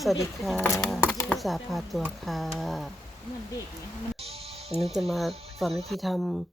สวัสดีค่ะชิสาพาตัวค่ะอันวันนี้จะมาสอนวิธีท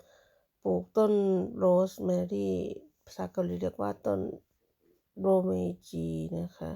ำปลูกต้นโรสแมรี่ ภาษาเกาหลีเรียกว่าต้นโรเมจีนะคะ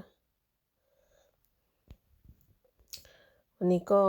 วันนี้ก็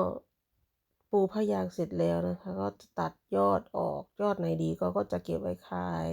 ปูผ้ายางเสร็จแล้วนะคะ ก็จะตัดยอดออกยอดไหนดีก็ก็จะเก็บไว้ขาย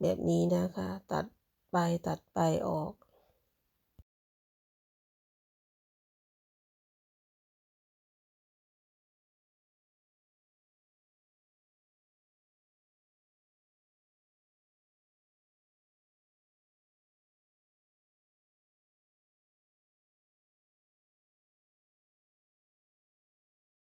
แบบนี้นะคะ ตัดไปตัดไปออก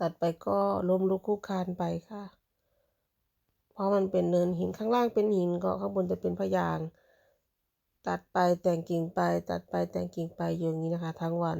ตัดไปก็ล้มลุกคลุกคลานไปค่ะ เพราะมันเป็นเนินหินข้างล่างเป็นหินก็ข้างบนจะเป็นพะยาง ตัดไปแต่งกิ่งไป ตัดไปแต่งกิ่งไปอย่างนี้นะคะ ทั้งวัน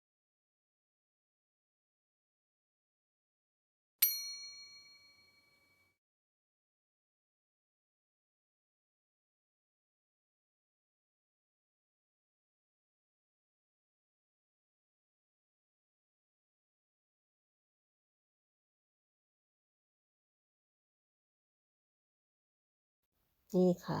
นี่ค่ะ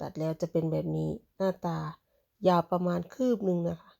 ตัดแล้วจะเป็นแบบนี้หน้าตายาวประมาณคืบหนึ่งนะคะ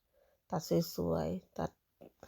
ตัดสวยๆ ตัด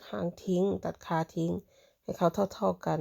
หางทิ้ง ตัดขาทิ้ง ให้เขาเท่า ๆกัน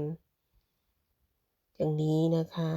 อย่างนี้นะคะ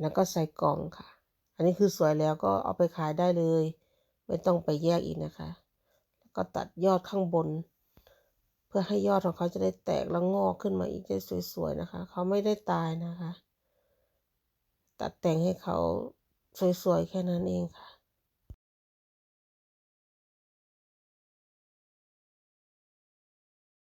แล้วก็ใส่กล่องค่ะ อันนี้คือสวยแล้วก็เอาไปขายได้เลย ไม่ต้องไปแยกอีกนะคะ แล้วก็ตัดยอดข้างบน เพื่อให้ยอดของเขาจะได้แตกแล้วงอกขึ้นมาอีกได้สวยๆนะคะ เขาไม่ได้ตายนะคะ ตัดแต่งให้เขาสวยๆ แค่นั้นเองค่ะ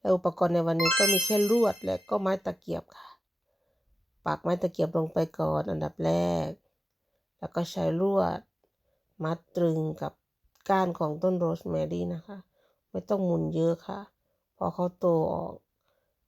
และอุปกรณ์ในวันนี้ก็มีแค่ลวดและก็ไม้ตะเกียบค่ะ ปักไม้ตะเกียบลงไปก่อนอันดับแรก แล้วก็ใช้ลวด มัดตรึงกับก้านของต้นโรสแมรี่นะคะ ไม่ต้องหมุนเยอะค่ะ พอเขาโตออก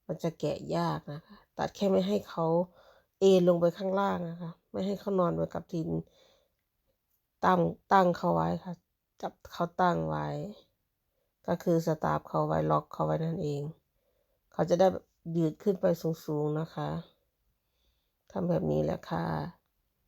มันจะแกะยากนะคะ ตัดแค่ไม่ให้เขาเอนลงไปข้างล่างนะคะ ไม่ให้เขานอนไว้กับดิน ตั้งตั้งเขาไว้ค่ะ จับเขาตั้งไว้ ก็คือสตาร์ฟเขาไว้ล็อกเขาไว้นั่นเอง เขาจะได้ยืดขึ้นไปสูงๆนะคะ ทำแบบนี้แหละค่ะ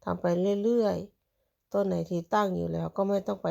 ทำไปเรื่อยๆ ต้นไหนที่ตั้งอยู่แล้วก็ไม่ต้องไป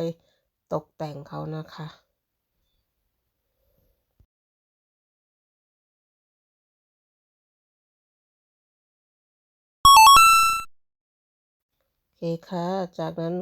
ตกแต่งเขานะคะโอเคค่ะ จากนั้น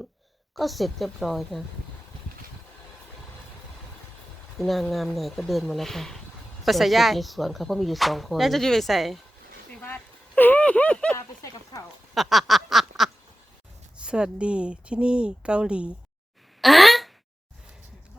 ก็เสร็จเรียบร้อยนะนางงามไหนก็เดินมาแล้วค่ะไปใส่ย่ายในสวนค่ะเพราะมีอยู่สองคนย่าจะอยู่ไปใส่ไปวาด ตาไปใส่กับเขาสวัสดีที่นี่เกาหลี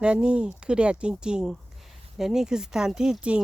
และนี่คือแดดจริง ๆ และนี่คือสถานที่จริง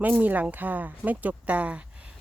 ไม่มีหลังคา ไม่จกตา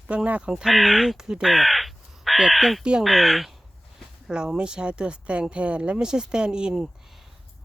เบื้องหน้าของท่านนี้คือแดดแดดเปรี้ยงๆเลย เราไม่ใช้ตัวสแตนแทนและไม่ใช่สแตนอิน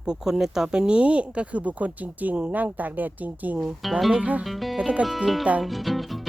บุคคลในต่อไปนี้ก็คือบุคคลจริง ๆ นั่งตากแดดจริงๆมาเลยค่ะแต่ต้องการยืมตังค์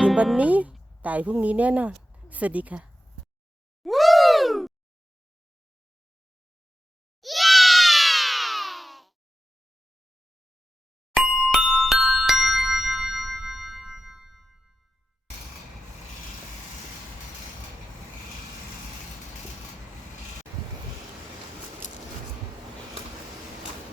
ยืมวันนี้ ตายพรุ่งนี้แน่นอน สวัสดีค่ะ น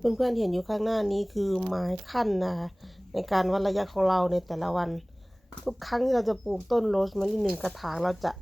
เพื่อนๆเห็นอยู่ข้างหน้านี้คือไม้ขั้นนะคะในการวัดระยะของเราในแต่ละวัน ทุกครั้งที่เราจะปลูกต้นโรสแมรี่หนึ่งกระถางเราจะ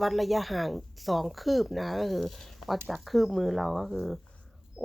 วัดระยะห่างสองคืบนะคะก็คือวัดจากคืบมือเราก็คือ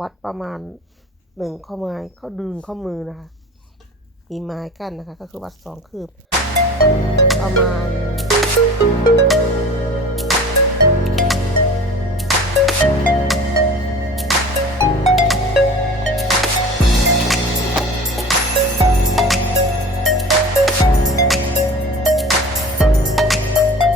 วัดประมาณหนึ่งข้อไม้ข้อดึงข้อมือนะคะมีไม้กั้นนะคะ ก็คือวัดสองคืบ ประมาณ